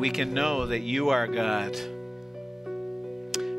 we can know that you are God.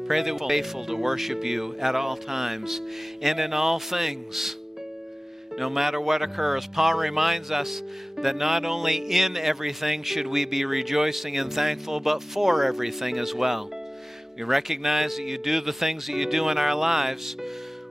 Pray that we're faithful to worship you at all times and in all things, no matter what occurs. Paul reminds us that not only in everything should we be rejoicing and thankful, but for everything as well. We recognize that you do the things that you do in our lives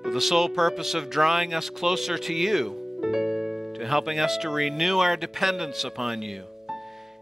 with the sole purpose of drawing us closer to you, to helping us to renew our dependence upon you.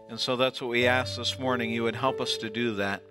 And so that's what we ask this morning. You would help us to do that.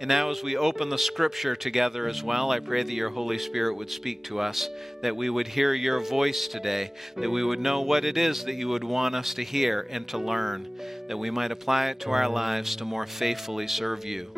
And now, as we open the scripture together as well, I pray that your Holy Spirit would speak to us, that we would hear your voice today, that we would know what it is that you would want us to hear and to learn, that we might apply it to our lives to more faithfully serve you.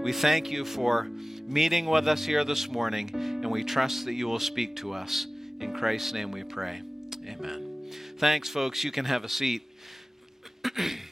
We thank you for meeting with us here this morning, and we trust that you will speak to us. In Christ's name we pray. Amen. Thanks, folks. You can have a seat.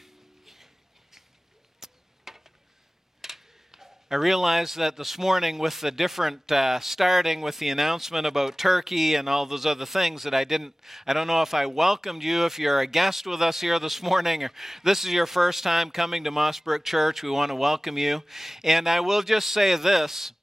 I realized that this morning, with the different uh, starting with the announcement about Turkey and all those other things, that I didn't, I don't know if I welcomed you. If you're a guest with us here this morning, or this is your first time coming to Mossbrook Church, we want to welcome you. And I will just say this.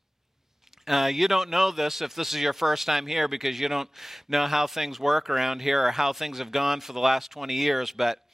Uh, you don't know this if this is your first time here because you don't know how things work around here or how things have gone for the last 20 years. But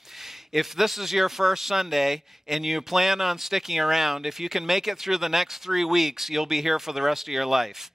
if this is your first Sunday and you plan on sticking around, if you can make it through the next three weeks, you'll be here for the rest of your life.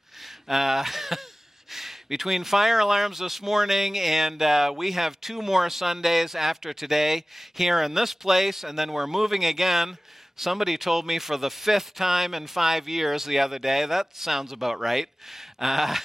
Uh, between fire alarms this morning and uh, we have two more Sundays after today here in this place, and then we're moving again. Somebody told me for the fifth time in five years the other day. That sounds about right. Uh,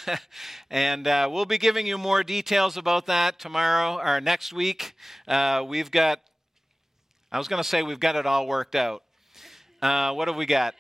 and uh, we'll be giving you more details about that tomorrow or next week. Uh, we've got I was going to say we've got it all worked out. Uh, what have we got?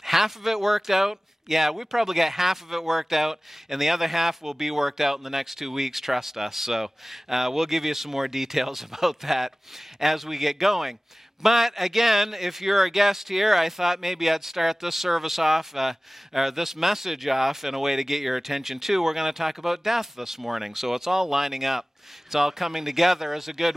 Half of it worked out? Yeah, we probably got half of it worked out, and the other half will be worked out in the next two weeks, trust us. So uh, we'll give you some more details about that as we get going. But again, if you're a guest here, I thought maybe I'd start this service off, uh, or this message off, in a way to get your attention too. We're going to talk about death this morning, so it's all lining up. It's all coming together as a good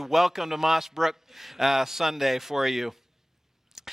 welcome to Mossbrook uh, Sunday for you.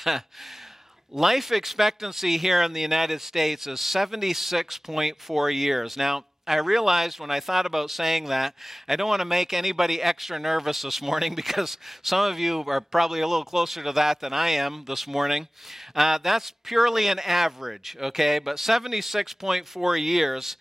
Life expectancy here in the United States is 76.4 years. Now, I realized when I thought about saying that, I don't want to make anybody extra nervous this morning because some of you are probably a little closer to that than I am this morning. Uh, that's purely an average, okay? But 76.4 years.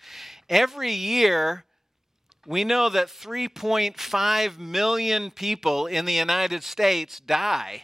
Every year, we know that 3.5 million people in the United States die.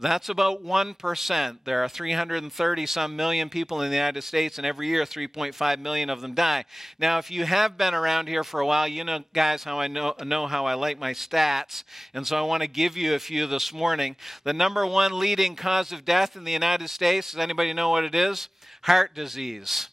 That's about 1%. There are 330 some million people in the United States, and every year 3.5 million of them die. Now, if you have been around here for a while, you know, guys, how I know, know how I like my stats. And so I want to give you a few this morning. The number one leading cause of death in the United States, does anybody know what it is? Heart disease.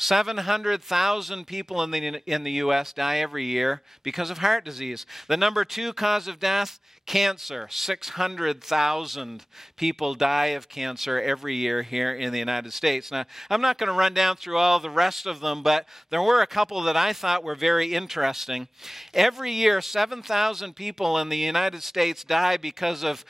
700,000 people in the, in the U.S. die every year because of heart disease. The number two cause of death, cancer. 600,000 people die of cancer every year here in the United States. Now, I'm not going to run down through all the rest of them, but there were a couple that I thought were very interesting. Every year, 7,000 people in the United States die because of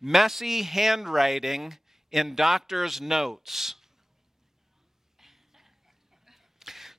messy handwriting in doctors' notes.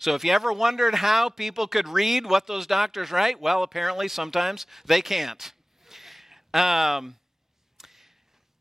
So if you ever wondered how people could read what those doctors write, well, apparently sometimes they can't. Um,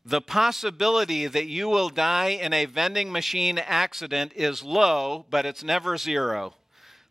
the possibility that you will die in a vending machine accident is low, but it's never zero.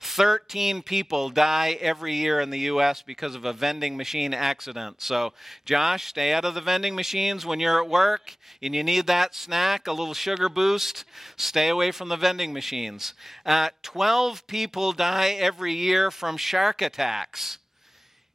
13 people die every year in the U.S. because of a vending machine accident. So, Josh, stay out of the vending machines when you're at work and you need that snack, a little sugar boost. Stay away from the vending machines. Uh, 12 people die every year from shark attacks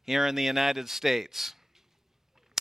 here in the United States.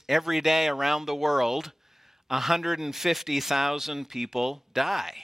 Every day around the world, 150,000 people die.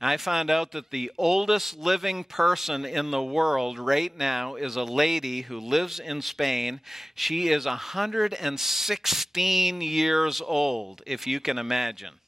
I found out that the oldest living person in the world right now is a lady who lives in Spain. She is 116 years old, if you can imagine.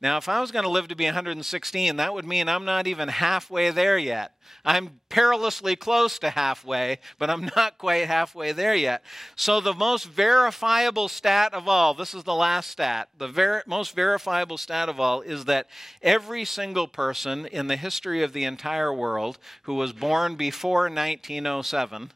Now, if I was going to live to be 116, that would mean I'm not even halfway there yet. I'm perilously close to halfway, but I'm not quite halfway there yet. So, the most verifiable stat of all, this is the last stat, the ver- most verifiable stat of all is that every single person in the history of the entire world who was born before 1907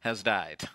has died.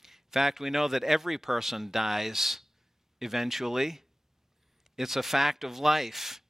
In fact, we know that every person dies eventually. It's a fact of life.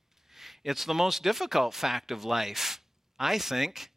It's the most difficult fact of life, I think,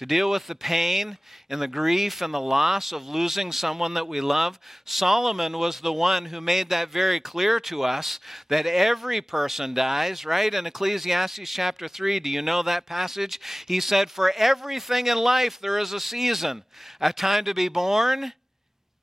to deal with the pain and the grief and the loss of losing someone that we love. Solomon was the one who made that very clear to us that every person dies, right? In Ecclesiastes chapter 3, do you know that passage? He said, For everything in life there is a season, a time to be born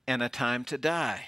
and a time to die.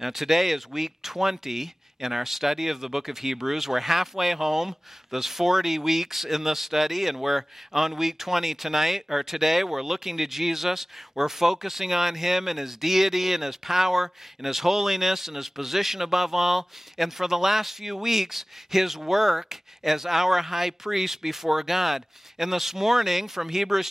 Now, today is week 20 in our study of the book of Hebrews. We're halfway home. There's 40 weeks in the study, and we're on week 20 tonight or today. We're looking to Jesus. We're focusing on him and his deity and his power and his holiness and his position above all. And for the last few weeks, his work as our high priest before God. And this morning, from Hebrews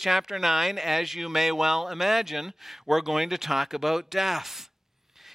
chapter 9, as you may well imagine, we're going to talk about death.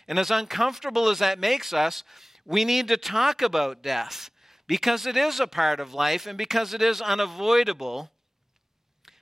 And as uncomfortable as that makes us, we need to talk about death because it is a part of life and because it is unavoidable.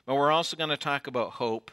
But we're also going to talk about hope.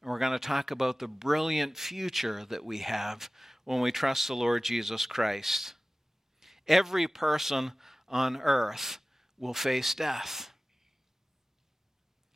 And we're going to talk about the brilliant future that we have when we trust the Lord Jesus Christ. Every person on earth will face death.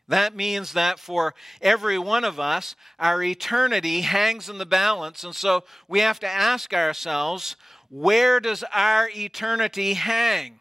That means that for every one of us, our eternity hangs in the balance. And so we have to ask ourselves where does our eternity hang?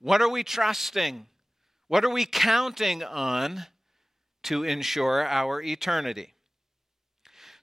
What are we trusting? What are we counting on to ensure our eternity?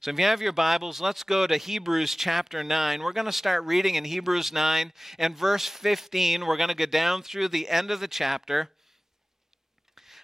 So, if you have your Bibles, let's go to Hebrews chapter 9. We're going to start reading in Hebrews 9 and verse 15. We're going to go down through the end of the chapter.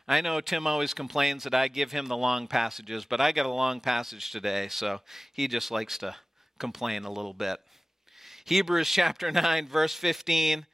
I know Tim always complains that I give him the long passages, but I got a long passage today, so he just likes to complain a little bit. Hebrews chapter 9, verse 15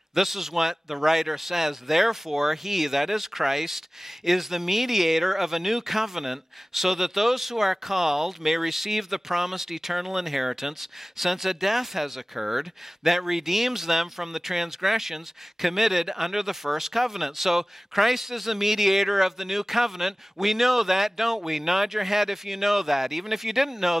this is what the writer says. Therefore, he, that is Christ, is the mediator of a new covenant, so that those who are called may receive the promised eternal inheritance, since a death has occurred that redeems them from the transgressions committed under the first covenant. So, Christ is the mediator of the new covenant. We know that, don't we? Nod your head if you know that. Even if you didn't know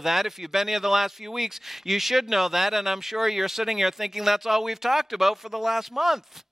that, if you've been here the last few weeks, you should know that. And I'm sure you're sitting here thinking that's all we've talked about for the last month month.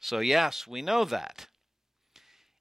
So, yes, we know that.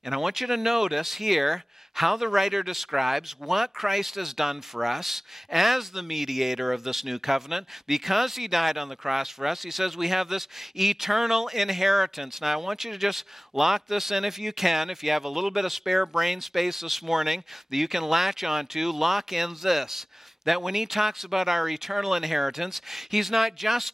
And I want you to notice here how the writer describes what Christ has done for us as the mediator of this new covenant. Because he died on the cross for us, he says we have this eternal inheritance. Now, I want you to just lock this in if you can. If you have a little bit of spare brain space this morning that you can latch onto, lock in this that when he talks about our eternal inheritance, he's not just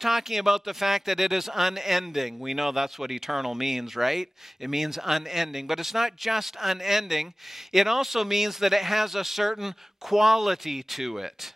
talking about the fact that it is unending. We know that's what eternal means, right? It means unending. But it's not just unending, it also means that it has a certain quality to it.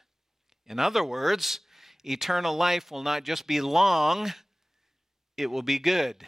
In other words, eternal life will not just be long, it will be good.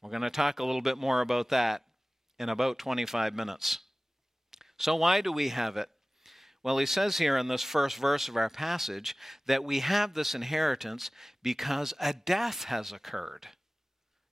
We're going to talk a little bit more about that in about 25 minutes. So, why do we have it? Well, he says here in this first verse of our passage that we have this inheritance because a death has occurred.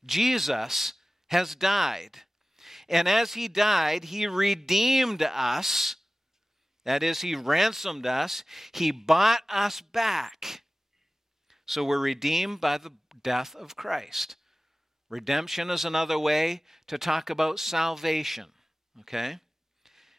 Jesus has died. And as he died, he redeemed us. That is, he ransomed us. He bought us back. So we're redeemed by the death of Christ. Redemption is another way to talk about salvation. Okay?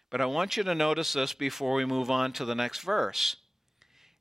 But I want you to notice this before we move on to the next verse.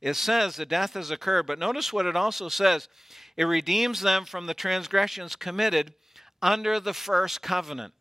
It says the death has occurred, but notice what it also says it redeems them from the transgressions committed under the first covenant.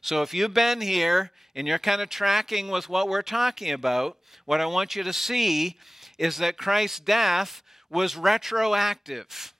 So if you've been here and you're kind of tracking with what we're talking about, what I want you to see is that Christ's death was retroactive.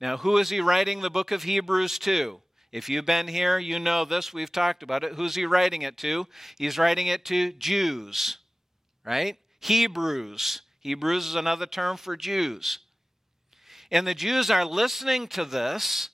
Now, who is he writing the book of Hebrews to? If you've been here, you know this. We've talked about it. Who's he writing it to? He's writing it to Jews, right? Hebrews. Hebrews is another term for Jews. And the Jews are listening to this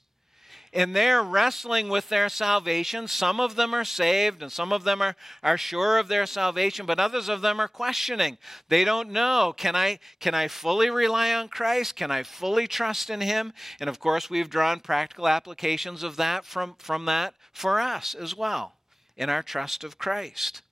and they're wrestling with their salvation. Some of them are saved and some of them are, are sure of their salvation, but others of them are questioning. They don't know can I, can I fully rely on Christ? Can I fully trust in Him? And of course, we've drawn practical applications of that from, from that for us as well in our trust of Christ.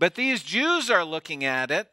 But these Jews are looking at it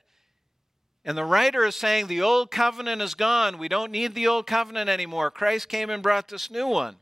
and the writer is saying the old covenant is gone. We don't need the old covenant anymore. Christ came and brought this new one.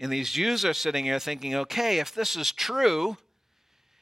And these Jews are sitting here thinking, okay, if this is true,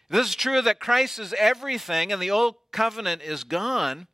if this is true that Christ is everything and the old covenant is gone,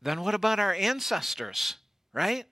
then what about our ancestors, right?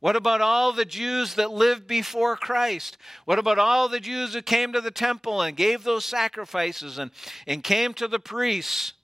What about all the Jews that lived before Christ? What about all the Jews who came to the temple and gave those sacrifices and, and came to the priests?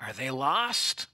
Are they lost?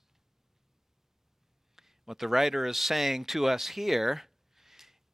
What the writer is saying to us here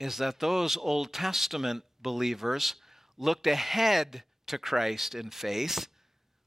is that those Old Testament believers looked ahead to Christ in faith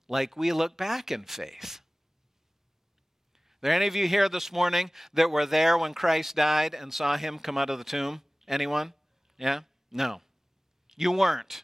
like we look back in faith. Are there any of you here this morning that were there when Christ died and saw him come out of the tomb? Anyone? Yeah? No. You weren't.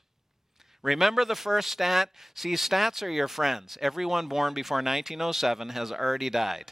Remember the first stat? See, stats are your friends. Everyone born before 1907 has already died.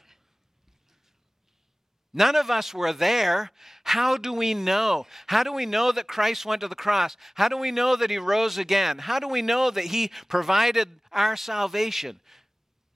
None of us were there. How do we know? How do we know that Christ went to the cross? How do we know that he rose again? How do we know that he provided our salvation?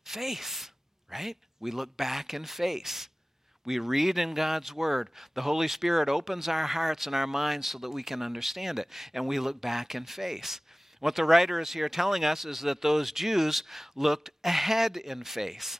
Faith, right? We look back in faith. We read in God's Word. The Holy Spirit opens our hearts and our minds so that we can understand it. And we look back in faith. What the writer is here telling us is that those Jews looked ahead in faith.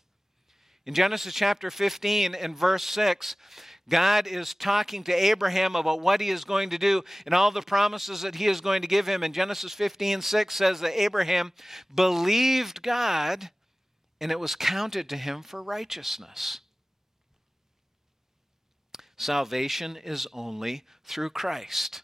In Genesis chapter 15 and verse 6, God is talking to Abraham about what he is going to do and all the promises that he is going to give him. And Genesis 15 6 says that Abraham believed God and it was counted to him for righteousness. Salvation is only through Christ.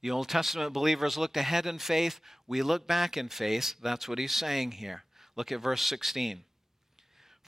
The Old Testament believers looked ahead in faith. We look back in faith. That's what he's saying here. Look at verse 16.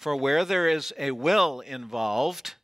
For where there is a will involved,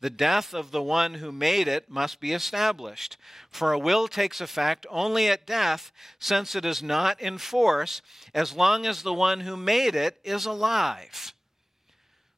the death of the one who made it must be established. For a will takes effect only at death, since it is not in force as long as the one who made it is alive.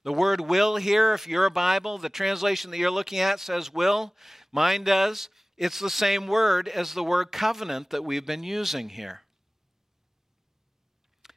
The word will here, if you're a Bible, the translation that you're looking at says will. Mine does. It's the same word as the word covenant that we've been using here.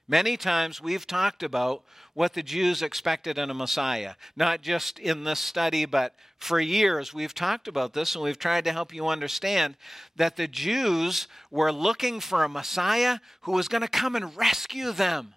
Many times we've talked about what the Jews expected in a Messiah, not just in this study, but for years we've talked about this and we've tried to help you understand that the Jews were looking for a Messiah who was going to come and rescue them.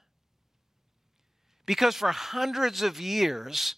Because for hundreds of years,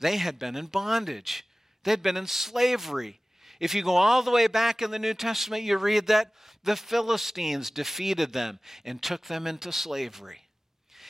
they had been in bondage, they'd been in slavery. If you go all the way back in the New Testament, you read that the Philistines defeated them and took them into slavery.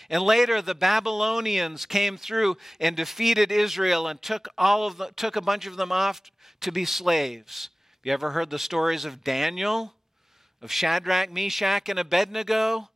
And later, the Babylonians came through and defeated Israel and took, all of the, took a bunch of them off to be slaves. You ever heard the stories of Daniel, of Shadrach, Meshach, and Abednego?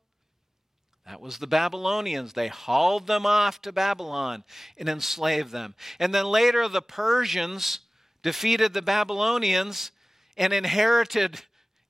That was the Babylonians. They hauled them off to Babylon and enslaved them. And then later, the Persians defeated the Babylonians and inherited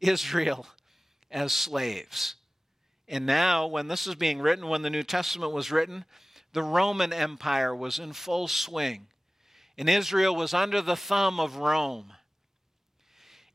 Israel as slaves. And now, when this is being written, when the New Testament was written, the Roman Empire was in full swing, and Israel was under the thumb of Rome.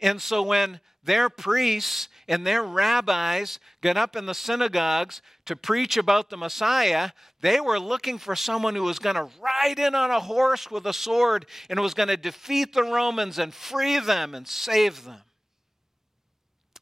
And so, when their priests and their rabbis got up in the synagogues to preach about the Messiah, they were looking for someone who was going to ride in on a horse with a sword and was going to defeat the Romans and free them and save them.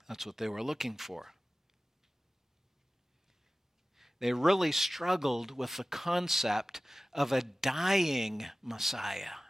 That's what they were looking for. They really struggled with the concept of a dying Messiah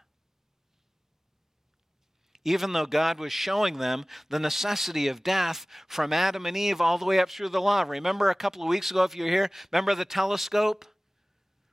even though God was showing them the necessity of death from Adam and Eve all the way up through the law. Remember a couple of weeks ago, if you were here, remember the telescope?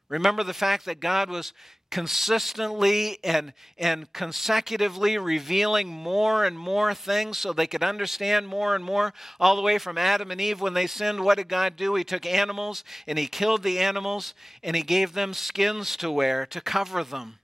Remember the fact that God was consistently and, and consecutively revealing more and more things so they could understand more and more. All the way from Adam and Eve when they sinned, what did God do? He took animals and he killed the animals and he gave them skins to wear to cover them.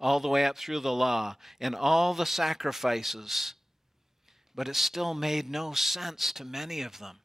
All the way up through the law and all the sacrifices. But it still made no sense to many of them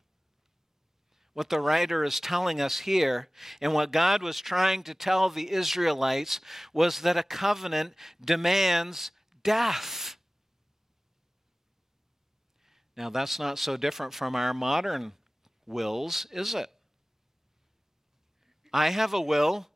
what the writer is telling us here and what God was trying to tell the Israelites was that a covenant demands death. Now, that's not so different from our modern wills, is it? I have a will.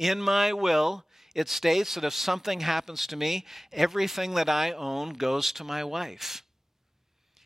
In my will, it states that if something happens to me, everything that I own goes to my wife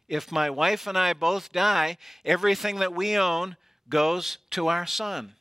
if my wife and I both die, everything that we own goes to our son.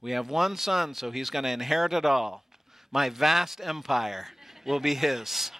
We have one son, so he's going to inherit it all. My vast empire will be his.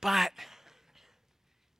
But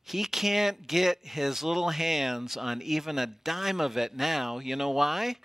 he can't get his little hands on even a dime of it now. You know why?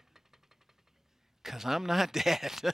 Because I'm not dead,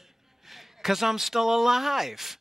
because I'm still alive.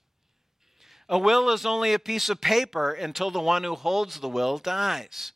A will is only a piece of paper until the one who holds the will dies.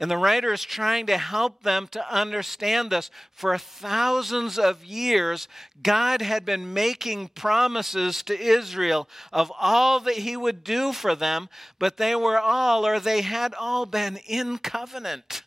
And the writer is trying to help them to understand this. For thousands of years, God had been making promises to Israel of all that He would do for them, but they were all, or they had all been in covenant.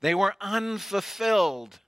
They were unfulfilled.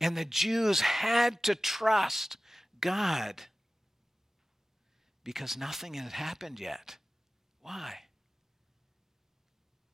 And the Jews had to trust God because nothing had happened yet. Why?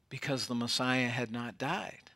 Because the Messiah had not died.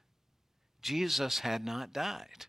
Jesus had not died.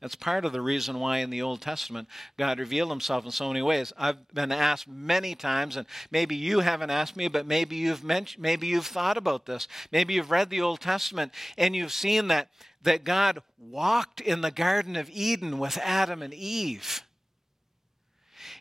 That's part of the reason why in the Old Testament God revealed himself in so many ways. I've been asked many times, and maybe you haven't asked me, but maybe you've mentioned, maybe you've thought about this. Maybe you've read the Old Testament and you've seen that, that God walked in the Garden of Eden with Adam and Eve.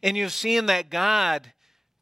And you've seen that God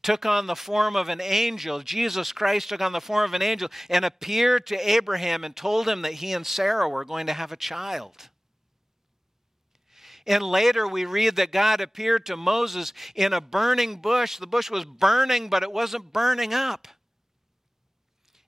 took on the form of an angel. Jesus Christ took on the form of an angel and appeared to Abraham and told him that he and Sarah were going to have a child. And later we read that God appeared to Moses in a burning bush. The bush was burning, but it wasn't burning up.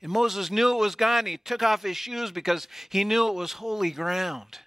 And Moses knew it was God, and he took off his shoes because he knew it was holy ground.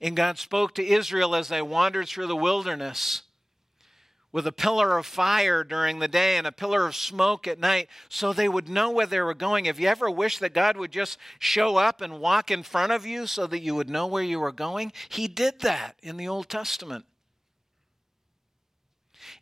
And God spoke to Israel as they wandered through the wilderness with a pillar of fire during the day and a pillar of smoke at night so they would know where they were going. Have you ever wished that God would just show up and walk in front of you so that you would know where you were going? He did that in the Old Testament.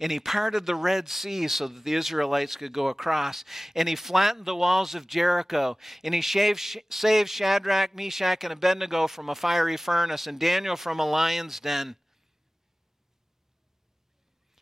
And he parted the Red Sea so that the Israelites could go across. And he flattened the walls of Jericho. And he shaved, saved Shadrach, Meshach, and Abednego from a fiery furnace, and Daniel from a lion's den.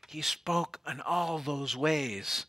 He spoke in all those ways.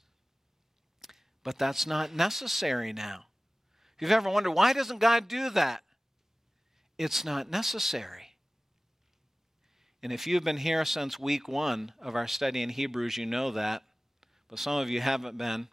But that's not necessary now. If you've ever wondered, why doesn't God do that? It's not necessary. And if you've been here since week one of our study in Hebrews, you know that. But some of you haven't been.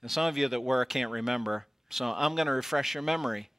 And some of you that were can't remember. So I'm going to refresh your memory.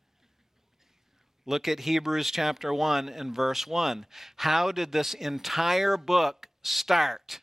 Look at Hebrews chapter 1 and verse 1. How did this entire book start?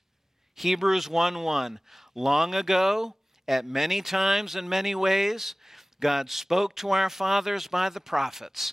Hebrews 1 1. Long ago, at many times and many ways, God spoke to our fathers by the prophets.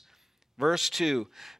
Verse 2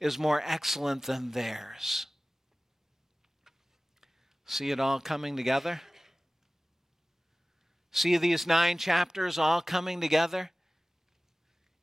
is more excellent than theirs. See it all coming together? See these nine chapters all coming together?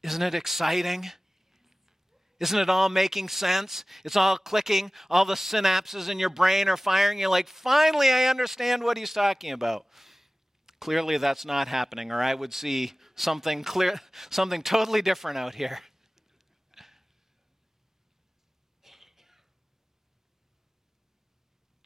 Isn't it exciting? Isn't it all making sense? It's all clicking. All the synapses in your brain are firing. You're like, finally, I understand what he's talking about. Clearly, that's not happening, or I would see something clear, something totally different out here.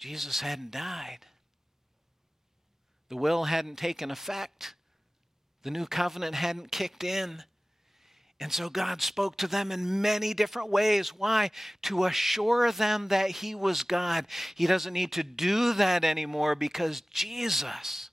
Jesus hadn't died. The will hadn't taken effect. The new covenant hadn't kicked in. And so God spoke to them in many different ways. Why? To assure them that He was God. He doesn't need to do that anymore because Jesus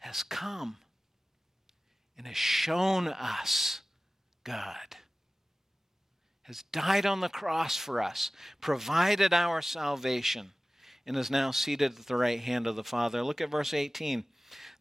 has come and has shown us God, has died on the cross for us, provided our salvation and is now seated at the right hand of the Father. Look at verse 18.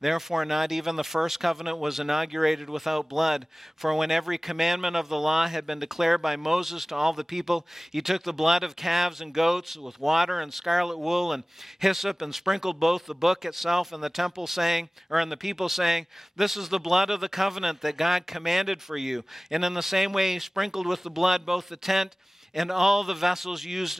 Therefore, not even the first covenant was inaugurated without blood. For when every commandment of the law had been declared by Moses to all the people, he took the blood of calves and goats with water and scarlet wool and hyssop and sprinkled both the book itself and the temple, saying, or in the people, saying, This is the blood of the covenant that God commanded for you. And in the same way, he sprinkled with the blood both the tent and all the vessels used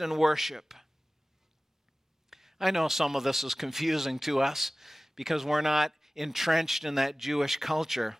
in worship. I know some of this is confusing to us because we're not entrenched in that Jewish culture.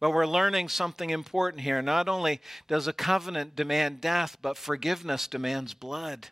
But we're learning something important here. Not only does a covenant demand death, but forgiveness demands blood.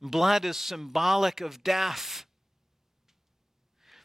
Blood is symbolic of death.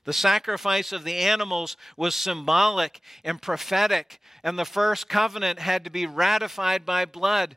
The sacrifice of the animals was symbolic and prophetic, and the first covenant had to be ratified by blood,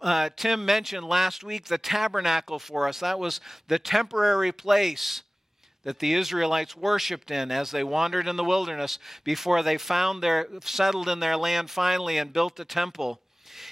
uh, Tim mentioned last week the tabernacle for us. That was the temporary place that the Israelites worshiped in as they wandered in the wilderness before they found their settled in their land finally and built the temple.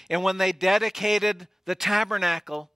And when they dedicated the tabernacle,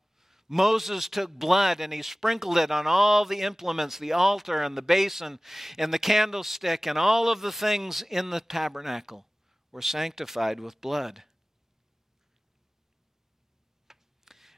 Moses took blood and he sprinkled it on all the implements, the altar and the basin and the candlestick and all of the things in the tabernacle were sanctified with blood.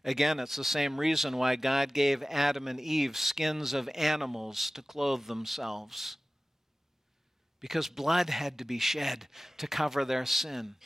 Again, it's the same reason why God gave Adam and Eve skins of animals to clothe themselves. Because blood had to be shed to cover their sin.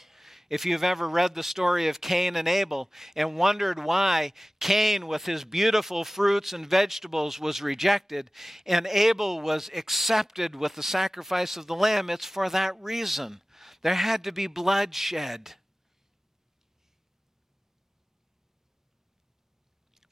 If you've ever read the story of Cain and Abel and wondered why Cain, with his beautiful fruits and vegetables, was rejected and Abel was accepted with the sacrifice of the lamb, it's for that reason. There had to be blood shed.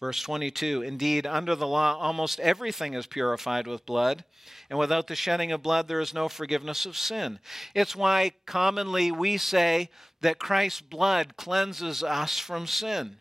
Verse 22 Indeed, under the law, almost everything is purified with blood, and without the shedding of blood, there is no forgiveness of sin. It's why commonly we say that Christ's blood cleanses us from sin.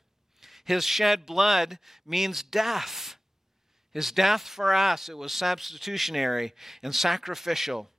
His shed blood means death. His death for us, it was substitutionary and sacrificial.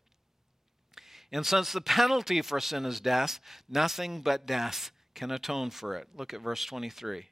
And since the penalty for sin is death, nothing but death can atone for it. Look at verse 23.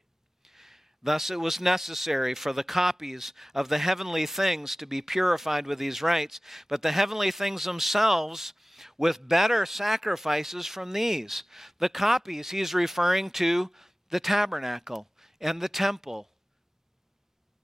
Thus, it was necessary for the copies of the heavenly things to be purified with these rites, but the heavenly things themselves with better sacrifices from these. The copies, he's referring to the tabernacle and the temple,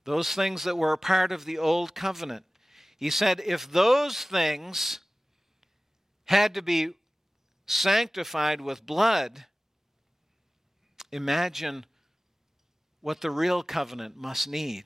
those things that were part of the old covenant. He said, if those things had to be sanctified with blood, imagine what the real covenant must need.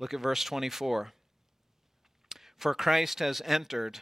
Look at verse 24. For Christ has entered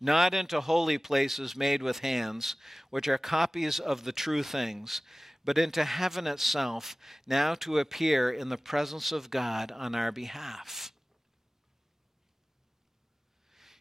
not into holy places made with hands, which are copies of the true things, but into heaven itself, now to appear in the presence of God on our behalf.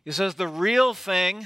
He says the real thing,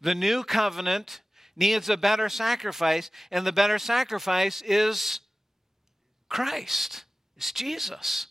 the new covenant, needs a better sacrifice, and the better sacrifice is Christ, it's Jesus.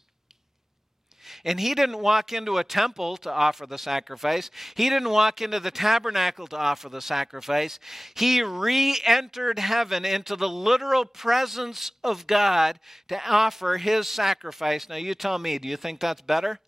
And he didn't walk into a temple to offer the sacrifice. He didn't walk into the tabernacle to offer the sacrifice. He re entered heaven into the literal presence of God to offer his sacrifice. Now, you tell me, do you think that's better?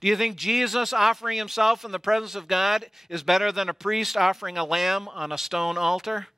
Do you think Jesus offering himself in the presence of God is better than a priest offering a lamb on a stone altar?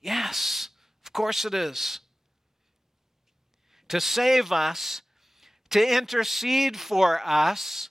Yes, of course it is. To save us, to intercede for us.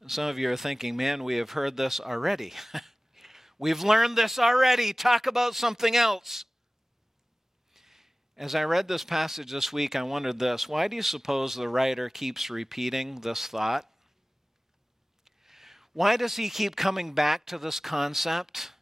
And some of you are thinking, man, we have heard this already. We've learned this already. Talk about something else. As I read this passage this week, I wondered this why do you suppose the writer keeps repeating this thought? Why does he keep coming back to this concept?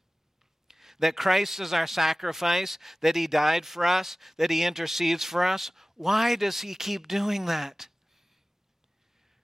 That Christ is our sacrifice, that he died for us, that he intercedes for us. Why does he keep doing that?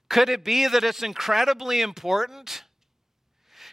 Could it be that it's incredibly important?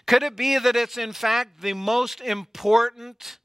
Could it be that it's, in fact, the most important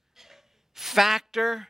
factor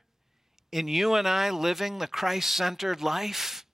in you and I living the Christ centered life?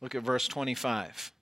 Look at verse 25.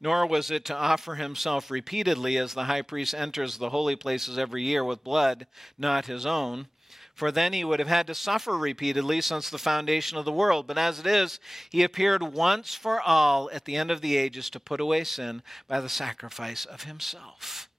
Nor was it to offer himself repeatedly as the high priest enters the holy places every year with blood not his own for then he would have had to suffer repeatedly since the foundation of the world. But as it is, he appeared once for all at the end of the ages to put away sin by the sacrifice of himself.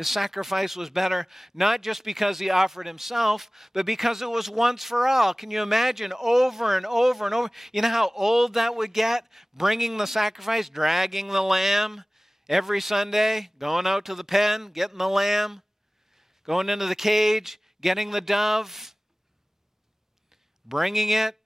His sacrifice was better not just because he offered himself, but because it was once for all. Can you imagine over and over and over? You know how old that would get? Bringing the sacrifice, dragging the lamb every Sunday, going out to the pen, getting the lamb, going into the cage, getting the dove, bringing it,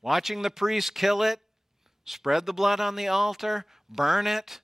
watching the priest kill it, spread the blood on the altar, burn it.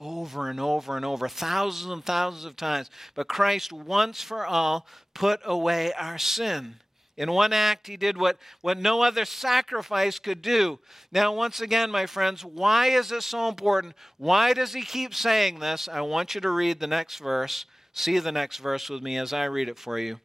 Over and over and over, thousands and thousands of times. But Christ once for all put away our sin. In one act, he did what, what no other sacrifice could do. Now, once again, my friends, why is this so important? Why does he keep saying this? I want you to read the next verse See the next verse with me as I read it for you.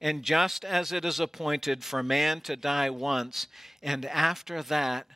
And just as it is appointed for man to die once, and after that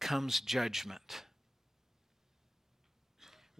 comes judgment.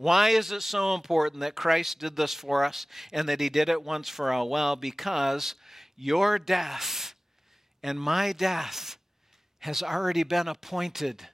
Why is it so important that Christ did this for us and that he did it once for all? Well, because your death and my death has already been appointed.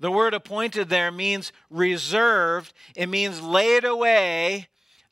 The word appointed there means reserved, it means laid away.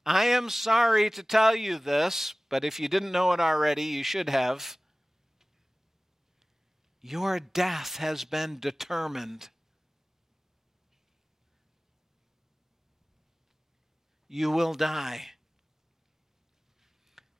I am sorry to tell you this, but if you didn't know it already, you should have. Your death has been determined. You will die.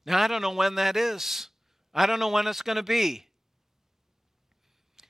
Now, I don't know when that is. I don't know when it's going to be.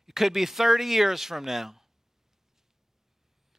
It could be 30 years from now.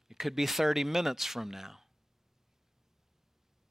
It could be 30 minutes from now.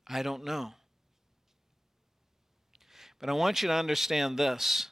I don't know. But I want you to understand this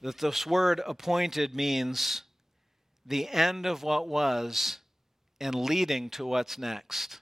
that this word appointed means the end of what was and leading to what's next.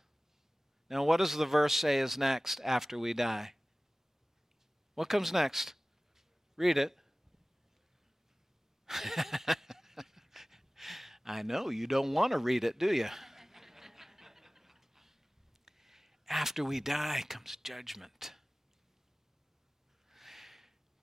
Now, what does the verse say is next after we die? What comes next? Read it. I know you don't want to read it, do you? After we die comes judgment.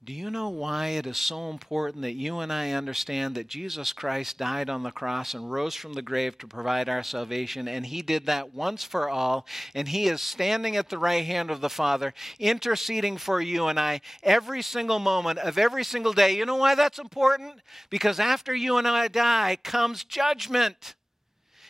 Do you know why it is so important that you and I understand that Jesus Christ died on the cross and rose from the grave to provide our salvation? And He did that once for all. And He is standing at the right hand of the Father, interceding for you and I every single moment of every single day. You know why that's important? Because after you and I die comes judgment.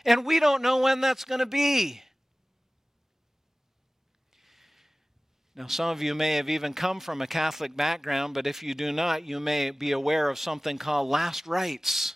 And we don't know when that's going to be. Now, some of you may have even come from a Catholic background, but if you do not, you may be aware of something called last rites.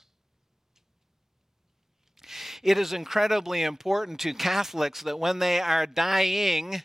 It is incredibly important to Catholics that when they are dying,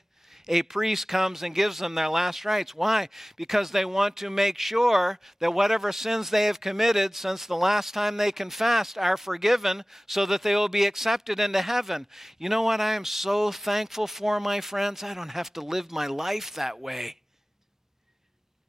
a priest comes and gives them their last rites. Why? Because they want to make sure that whatever sins they have committed since the last time they confessed are forgiven so that they will be accepted into heaven. You know what I am so thankful for, my friends? I don't have to live my life that way.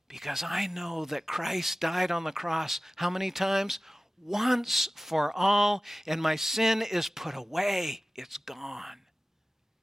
Because I know that Christ died on the cross how many times? Once for all, and my sin is put away. It's gone.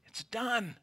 It's done.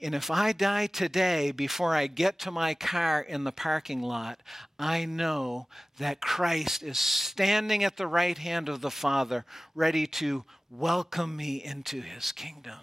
And if I die today before I get to my car in the parking lot, I know that Christ is standing at the right hand of the Father, ready to welcome me into his kingdom.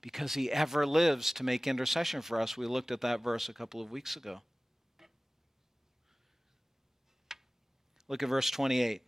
Because he ever lives to make intercession for us. We looked at that verse a couple of weeks ago. Look at verse 28.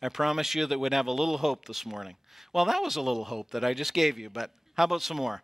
I promise you that we'd have a little hope this morning. Well, that was a little hope that I just gave you, but how about some more?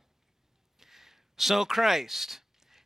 So Christ,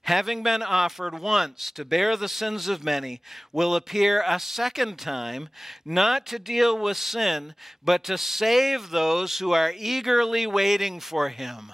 having been offered once to bear the sins of many, will appear a second time, not to deal with sin, but to save those who are eagerly waiting for him.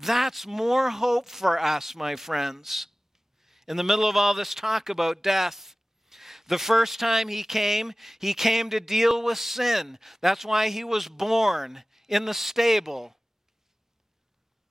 That's more hope for us, my friends. In the middle of all this talk about death, the first time he came, he came to deal with sin. That's why he was born in the stable,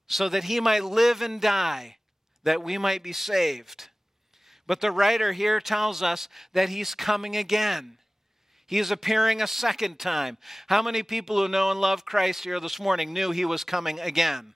so that he might live and die, that we might be saved. But the writer here tells us that he's coming again. He is appearing a second time. How many people who know and love Christ here this morning knew he was coming again?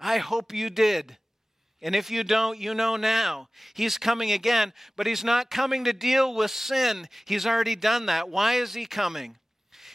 I hope you did. And if you don't, you know now. He's coming again, but he's not coming to deal with sin. He's already done that. Why is he coming?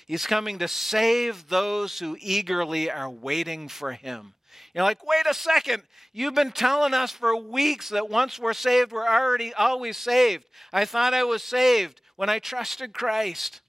He's coming to save those who eagerly are waiting for him. You're like, wait a second. You've been telling us for weeks that once we're saved, we're already always saved. I thought I was saved when I trusted Christ.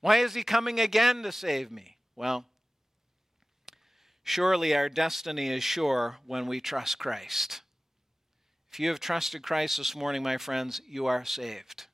Why is he coming again to save me? Well, Surely our destiny is sure when we trust Christ. If you have trusted Christ this morning, my friends, you are saved.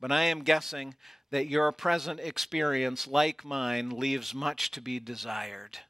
But I am guessing that your present experience, like mine, leaves much to be desired.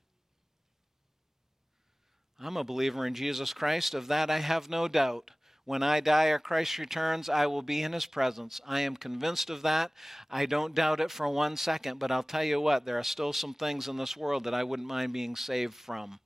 I'm a believer in Jesus Christ, of that I have no doubt. When I die or Christ returns, I will be in his presence. I am convinced of that. I don't doubt it for one second, but I'll tell you what, there are still some things in this world that I wouldn't mind being saved from.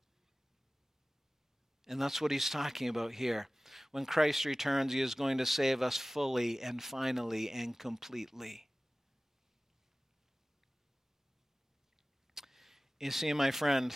And that's what he's talking about here. When Christ returns, he is going to save us fully and finally and completely. You see, my friend,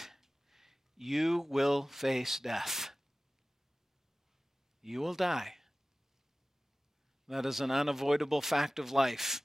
you will face death you will die. That is an unavoidable fact of life.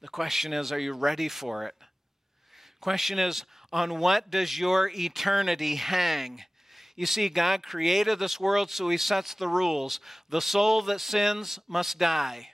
The question is, are you ready for it? Question is, on what does your eternity hang? You see, God created this world, so He sets the rules. The soul that sins must die.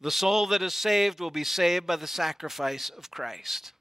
The soul that is saved will be saved by the sacrifice of Christ.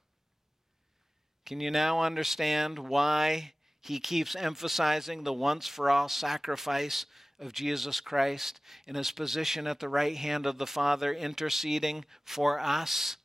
Can you now understand why he keeps emphasizing the once for all sacrifice of Jesus Christ in his position at the right hand of the Father, interceding for us.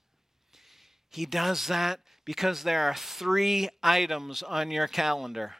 He does that because there are three items on your calendar.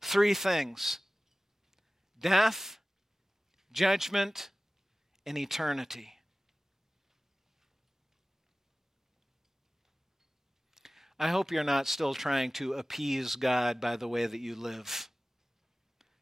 Three things death, judgment, and eternity. I hope you're not still trying to appease God by the way that you live.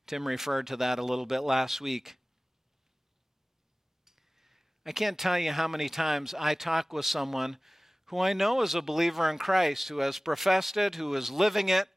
Tim referred to that a little bit last week. I can't tell you how many times I talk with someone who I know is a believer in Christ, who has professed it, who is living it,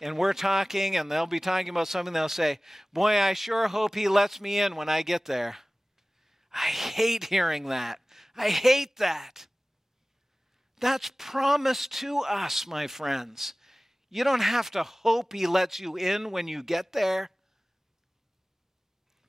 and we're talking, and they'll be talking about something, they'll say, Boy, I sure hope he lets me in when I get there. I hate hearing that. I hate that. That's promised to us, my friends. You don't have to hope He lets you in when you get there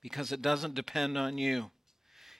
because it doesn't depend on you.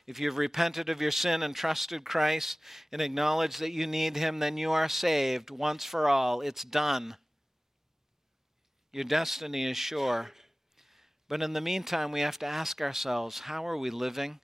If you've repented of your sin and trusted Christ and acknowledged that you need Him, then you are saved once for all. It's done. Your destiny is sure. But in the meantime, we have to ask ourselves how are we living?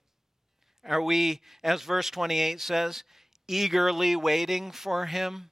Are we, as verse 28 says, eagerly waiting for him?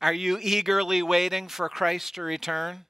Are you eagerly waiting for Christ to return,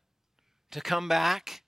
to come back,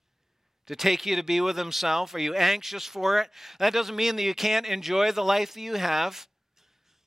to take you to be with himself? Are you anxious for it? That doesn't mean that you can't enjoy the life that you have.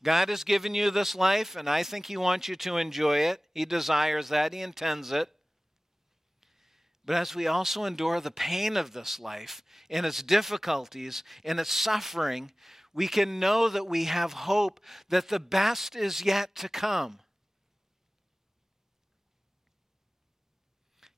God has given you this life, and I think He wants you to enjoy it. He desires that, He intends it. But as we also endure the pain of this life and its difficulties and its suffering, we can know that we have hope that the best is yet to come.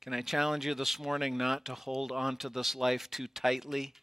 Can I challenge you this morning not to hold on to this life too tightly?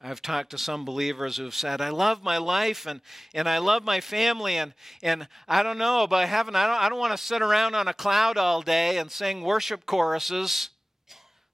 I've talked to some believers who've said, I love my life and, and I love my family and, and I don't know about heaven. I don't, I don't want to sit around on a cloud all day and sing worship choruses.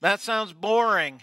That sounds boring.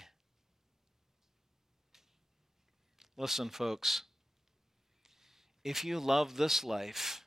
Listen, folks, if you love this life,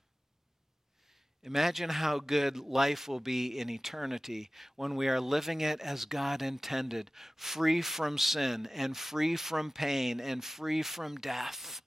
imagine how good life will be in eternity when we are living it as God intended, free from sin and free from pain and free from death.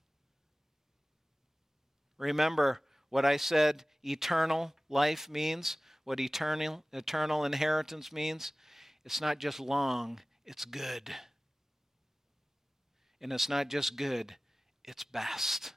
Remember what I said eternal life means, what eternal, eternal inheritance means? It's not just long, it's good. And it's not just good, it's best.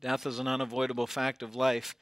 Death is an unavoidable fact of life,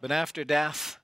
but after death,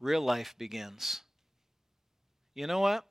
real life begins. You know what?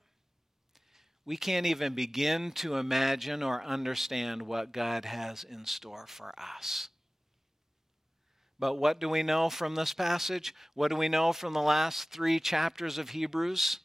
We can't even begin to imagine or understand what God has in store for us. But what do we know from this passage? What do we know from the last three chapters of Hebrews?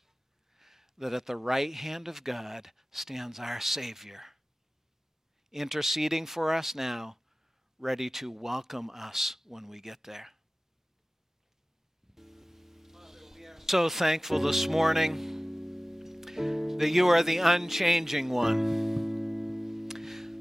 That at the right hand of God stands our Savior, interceding for us now, ready to welcome us when we get there. So thankful this morning that you are the unchanging one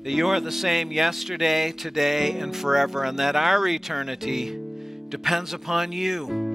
that you are the same yesterday, today, and forever, and that our eternity depends upon you.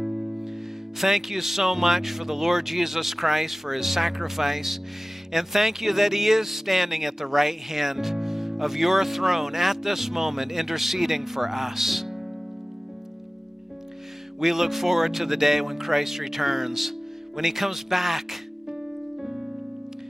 Thank you so much for the Lord Jesus Christ, for his sacrifice, and thank you that he is standing at the right hand of your throne at this moment, interceding for us. We look forward to the day when Christ returns, when he comes back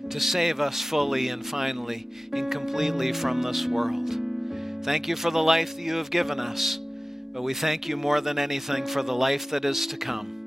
to save us fully and finally and completely from this world. Thank you for the life that you have given us, but we thank you more than anything for the life that is to come.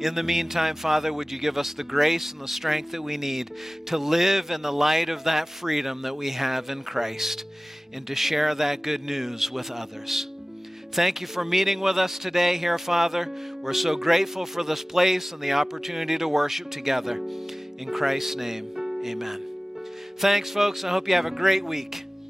In the meantime, Father, would you give us the grace and the strength that we need to live in the light of that freedom that we have in Christ and to share that good news with others. Thank you for meeting with us today here, Father. We're so grateful for this place and the opportunity to worship together. In Christ's name, amen. Thanks, folks. I hope you have a great week.